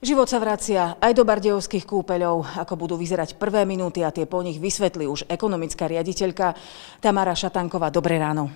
Život sa vracia aj do bardejovských kúpeľov, ako budú vyzerať prvé minúty a tie po nich vysvetlí už ekonomická riaditeľka Tamara Šatanková. Dobré ráno.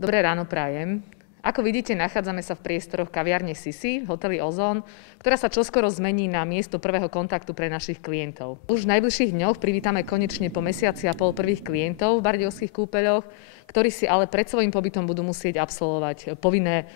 Dobré ráno prajem. Ako vidíte, nachádzame sa v priestoroch kaviarne Sisi, hoteli Ozon, ktorá sa čoskoro zmení na miesto prvého kontaktu pre našich klientov. Už v najbližších dňoch privítame konečne po mesiaci a pol prvých klientov v bardejovských kúpeľoch, ktorí si ale pred svojím pobytom budú musieť absolvovať povinné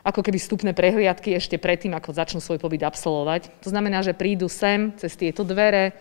ako keby vstupné prehliadky ešte predtým, ako začnú svoj pobyt absolvovať. To znamená, že prídu sem cez tieto dvere,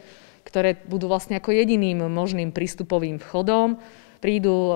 ktoré budú vlastne ako jediným možným prístupovým vchodom. Prídu, e,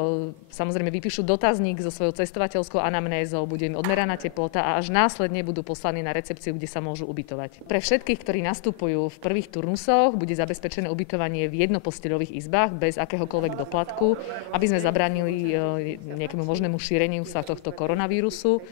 samozrejme vypíšu dotazník so svojou cestovateľskou anamnézou, bude im odmeraná teplota a až následne budú poslaní na recepciu, kde sa môžu ubytovať. Pre všetkých, ktorí nastupujú v prvých turnusoch, bude zabezpečené ubytovanie v jednoposteľových izbách bez akéhokoľvek doplatku, aby sme zabránili e, nejakému možnému šíreniu sa tohto koronavírusu.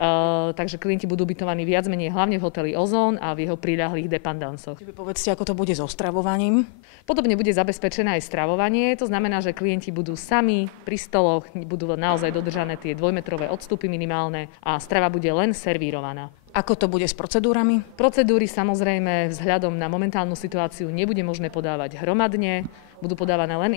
Uh, takže klienti budú bytovaní viac menej hlavne v hoteli Ozón a v jeho príľahlých depandancoch. Povedzte, ako to bude so stravovaním? Podobne bude zabezpečené aj stravovanie, to znamená, že klienti budú sami pri stoloch, budú naozaj dodržané tie dvojmetrové odstupy minimálne a strava bude len servírovaná. Ako to bude s procedúrami? Procedúry samozrejme vzhľadom na momentálnu situáciu nebude možné podávať hromadne, budú podávané len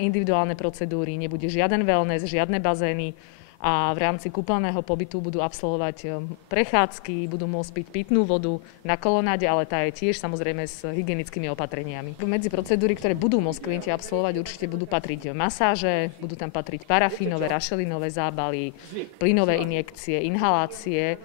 individuálne procedúry, nebude žiaden wellness, žiadne bazény, a v rámci kúpeľného pobytu budú absolvovať e, prechádzky, budú môcť piť pitnú vodu na kolonáde, ale tá je tiež samozrejme s hygienickými opatreniami. Medzi procedúry, ktoré budú môcť klienti absolvovať, určite budú patriť masáže, budú tam patriť parafínové, rašelinové zábaly, plynové injekcie, inhalácie,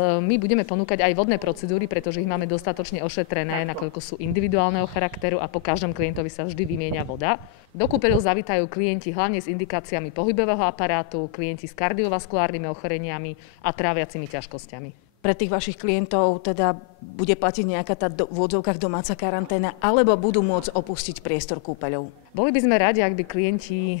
my budeme ponúkať aj vodné procedúry, pretože ich máme dostatočne ošetrené, nakoľko sú individuálneho charakteru a po každom klientovi sa vždy vymieňa voda. Do kúpeľov zavítajú klienti hlavne s indikáciami pohybového aparátu, klienti s kardiovaskulárnymi ochoreniami a tráviacimi ťažkosťami pre tých vašich klientov teda bude platiť nejaká tá do, v odzovkách domáca karanténa, alebo budú môcť opustiť priestor kúpeľov? Boli by sme radi, ak by klienti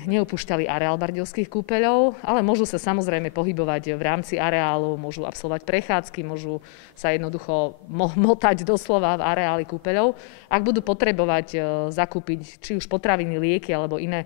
neopúšťali areál bardilských kúpeľov, ale môžu sa samozrejme pohybovať v rámci areálu, môžu absolvovať prechádzky, môžu sa jednoducho motať doslova v areáli kúpeľov. Ak budú potrebovať e, zakúpiť či už potraviny, lieky alebo iné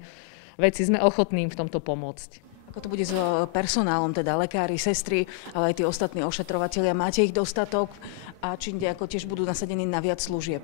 veci, sme ochotní v tomto pomôcť. Ako to bude s personálom, teda lekári, sestry, ale aj tí ostatní ošetrovateľia? Máte ich dostatok a či ako tiež budú nasadení na viac služieb?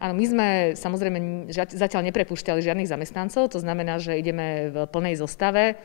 Áno, my sme samozrejme zatiaľ neprepúšťali žiadnych zamestnancov, to znamená, že ideme v plnej zostave.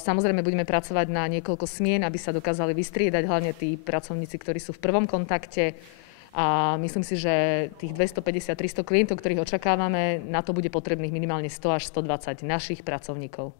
Samozrejme budeme pracovať na niekoľko smien, aby sa dokázali vystriedať hlavne tí pracovníci, ktorí sú v prvom kontakte. A myslím si, že tých 250-300 klientov, ktorých očakávame, na to bude potrebných minimálne 100 až 120 našich pracovníkov.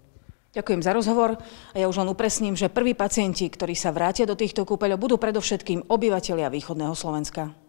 Ďakujem za rozhovor a ja už len upresním, že prví pacienti, ktorí sa vrátia do týchto kúpeľov, budú predovšetkým obyvateľia východného Slovenska.